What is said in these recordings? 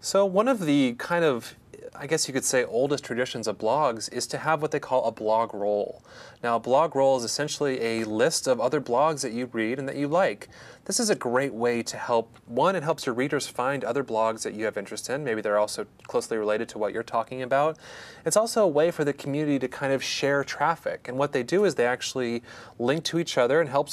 So one of the kind of I guess you could say oldest traditions of blogs is to have what they call a blog roll. Now, a blog roll is essentially a list of other blogs that you read and that you like. This is a great way to help, one, it helps your readers find other blogs that you have interest in. Maybe they're also closely related to what you're talking about. It's also a way for the community to kind of share traffic. And what they do is they actually link to each other and helps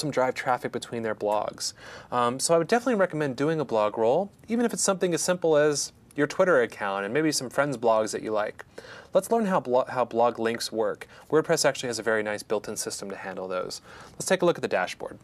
them drive traffic between their blogs. Um, so I would definitely recommend doing a blog roll, even if it's something as simple as your Twitter account, and maybe some friends' blogs that you like. Let's learn how, blo how blog links work. WordPress actually has a very nice built-in system to handle those. Let's take a look at the dashboard.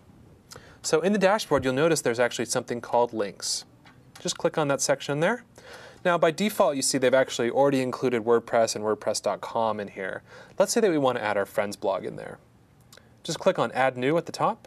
So in the dashboard, you'll notice there's actually something called links. Just click on that section there. Now, by default, you see they've actually already included WordPress and WordPress.com in here. Let's say that we want to add our friend's blog in there. Just click on Add New at the top.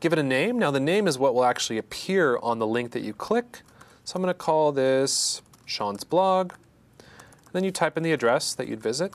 Give it a name. Now the name is what will actually appear on the link that you click. So I'm going to call this Sean's blog. And then you type in the address that you'd visit.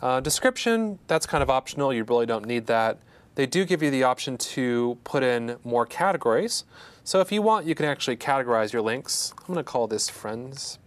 Uh, description, that's kind of optional. You really don't need that. They do give you the option to put in more categories. So if you want, you can actually categorize your links. I'm going to call this friends.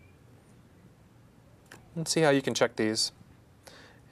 And see how you can check these.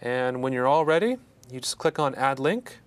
And when you're all ready, you just click on Add Link,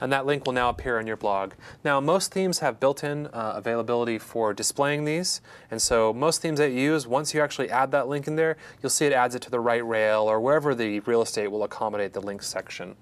and that link will now appear on your blog. Now, most themes have built-in uh, availability for displaying these, and so most themes that you use, once you actually add that link in there, you'll see it adds it to the right rail or wherever the real estate will accommodate the links section.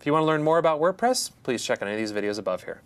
If you want to learn more about WordPress, please check any of these videos above here.